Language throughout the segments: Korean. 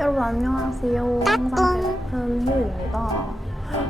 여러분 안녕하세요. 항상 베프는 휴입니다.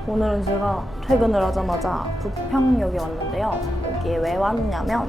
오늘은 제가 퇴근을 하자마자 부평역에 왔는데요. 여기에 왜 왔냐면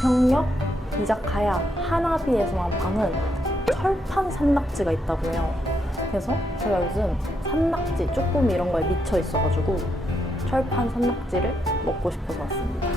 부평역 이자카야 하나비에서만 파는 철판 산낙지가 있다고 해요. 그래서 제가 요즘 산낙지, 쭈꾸미 이런 거에 미쳐 있어가지고 철판 산낙지를 먹고 싶어서 왔습니다.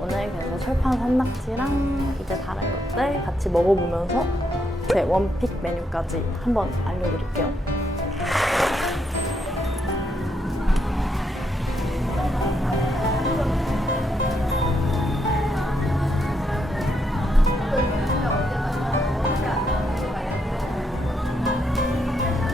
오늘 그래서 철판 산낙지랑 이제 다른 것들 같이 먹어보면서 제 원픽 메뉴까지 한번 알려드릴게요.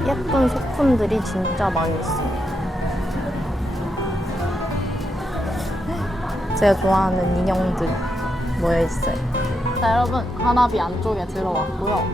예쁜 소품들이 진짜 많이 있습니다. 제가 좋아하는 인형들 모여 있어요. 자, 여러분 하나비 안쪽에 들어왔고요.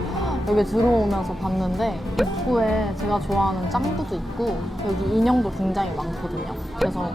여기 들어오면서 봤는데 입구에 제가 좋아하는 짱구도 있고 여기 인형도 굉장히 많거든요. 그래서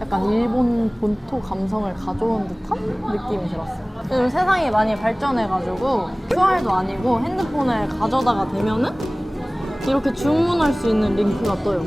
약간 일본 본토 감성을 가져온 듯한 느낌이 들었어요. 요즘 세상이 많이 발전해가지고 QR도 아니고 핸드폰을 가져다가 대면은 이렇게 주문할 수 있는 링크가 떠요.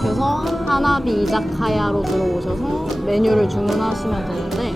그래서 하나비 이자카야로 들어오셔서 메뉴를 주문하시면 되는데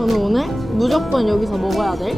저는 오늘 무조건 여기서 먹어야 될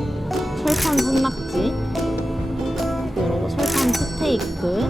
철판 산낙지 그리고 철판 스테이크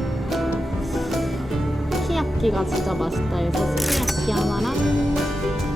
스키야키가 진짜 맛있다 해서 스키야키 하나랑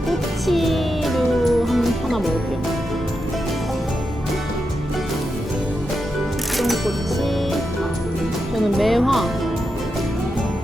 꼬치류 한 하나 먹을게요. 똥꼬치. 저는 매화.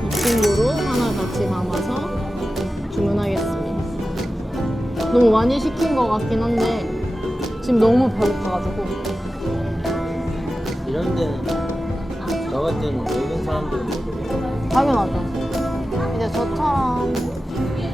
이 친구로 너무 많이 시킨 것 같긴 한데 지금 너무 배고파가지고 이런 데는 저 같은 늙은 사람들은 모르고 당연하죠. 이제 저처럼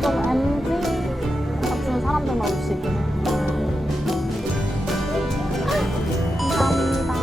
좀 MZ 같은 사람들만 올 수 있긴 해요. 감사합니다.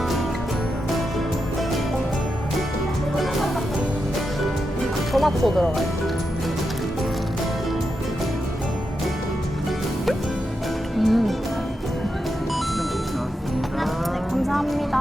토마토 들어가요.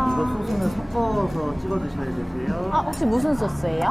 감사합니다. 소스는 섞어서 찍어 드셔야 되세요. 아, 혹시 무슨 소스예요?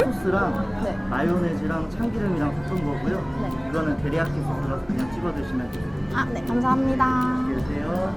소스랑 네. 마요네즈랑 참기름이랑 섞은 거고요. 네. 이거는 데리야끼 소스라서 그냥 찍어 드시면 돼요. 아, 네, 감사합니다. 계세요.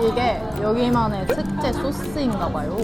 이게 여기만의 특제 소스인가 봐요.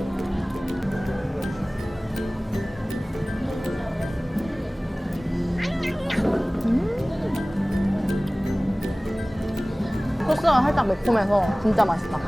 소스가 살짝 매콤해서 진짜 맛있다.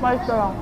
맛있어요.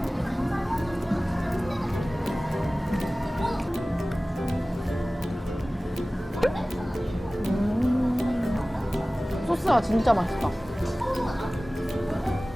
소스가 진짜 맛있다.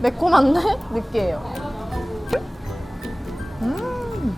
매콤한데 느끼해요. 음.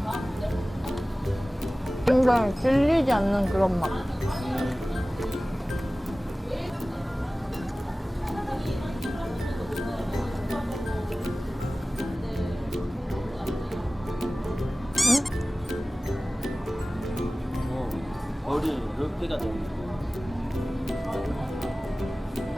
근데 질리지 않는 그런 맛. 머리 이렇게가 너무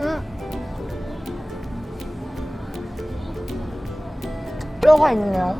음. 뼈가 있네요.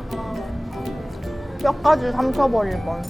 뼈까지 삼켜버릴 뻔.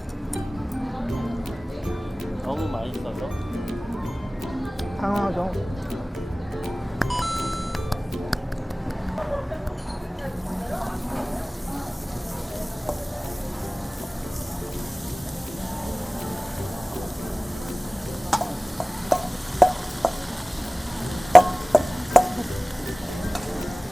너무 맛있어서 당연하죠.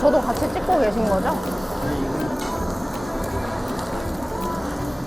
저도 같이 찍고 계신 거죠?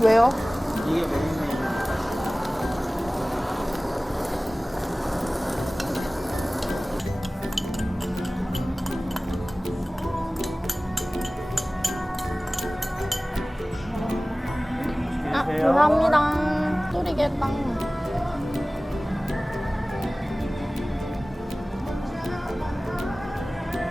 왜요? 이게 메인메인 아, 감사합니다. 뚜리개 땅.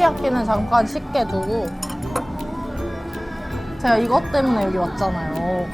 스키야키는 잠깐 식게 두고 제가 이것 때문에 여기 왔잖아요.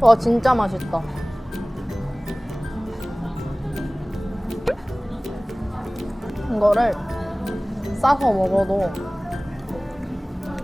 와 진짜 맛있다. 이거를 싸서 먹어도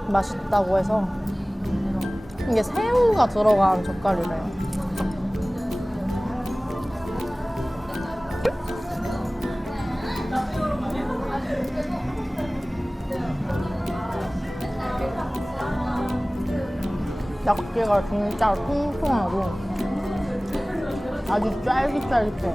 맛있다고 해서 이게 새우가 들어간 젓갈이래요. 낙지가 진짜 통통하고 아주 쫄깃쫄깃해.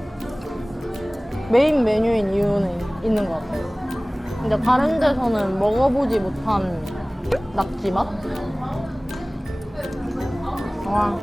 메인 메뉴인 이유는 있는 것 같아요. 근데 다른 데서는 먹어보지 못한 낙지 맛? 와.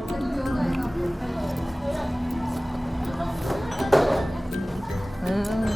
음.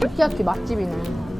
스키야키 맛집이네.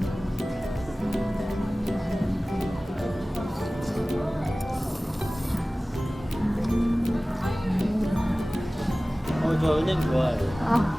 어, 저 은행 좋아해요. 아.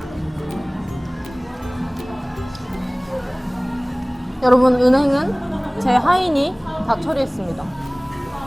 여러분 은행은 제 하인이 다 처리했습니다.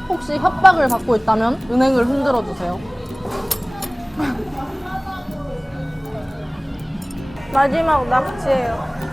혹시 협박을 받고 있다면 은행을 흔들어 주세요. 마지막 낙지예요.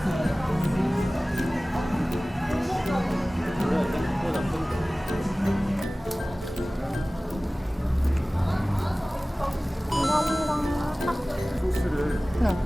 네.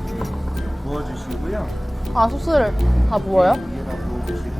부어주시고요. 아 소스를 다 부어요? 위에다 부어주시고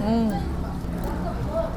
음.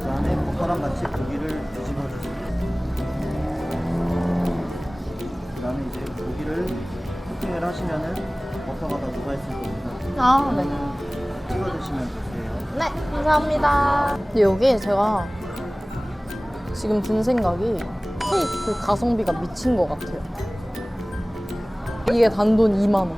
그다음에 버터랑 같이 고기를 뒤집어주세요. 그다음에 이제 고기를 코팅을 하시면은 버터가 다 녹아있을 겁니다. 아 네. 찍어 드시면 되세요. 네, 감사합니다. 근데 여기에 제가 지금 든 생각이 케이크 가성비가 미친 것 같아요. 이게 단돈 2만 원.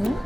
음.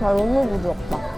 아, 너무 부드럽다.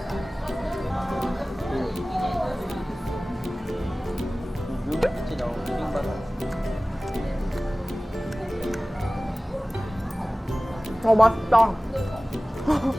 어 맛있다.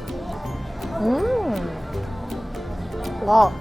음. 와.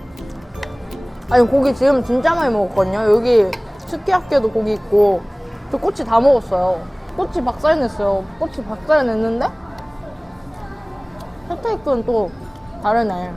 아니 고기 지금 진짜 많이 먹었거든요. 여기 스키야키에도 고기 있고 저 꼬치 다 먹었어요. 꼬치 박살 냈어요. 꼬치 박살 냈는데 스테이크는 또 다르네.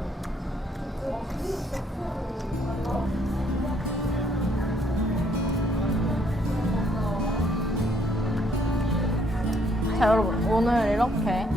자 여러분 오늘 이렇게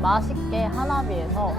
맛있게 하나비에서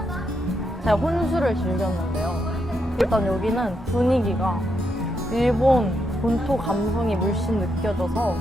제가 혼술을 즐겼는데요 일단 여기는 분위기가 일본 본토 감성이 물씬 느껴져서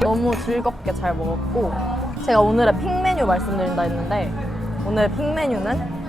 너무 즐겁게 잘 먹었고 제가 오늘의 픽 메뉴 말씀드린다 했는데 오늘의 픽 메뉴는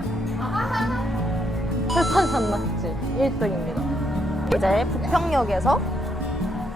철판 산 낙지 1등입니다 이제 부평역에서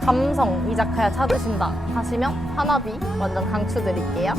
감성 이자카야 찾으신다 하시면 하나비 완전 강추드릴게요.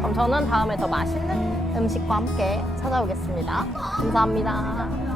그럼 저는 다음에 더 맛있는 음식과 함께 찾아오겠습니다. 감사합니다.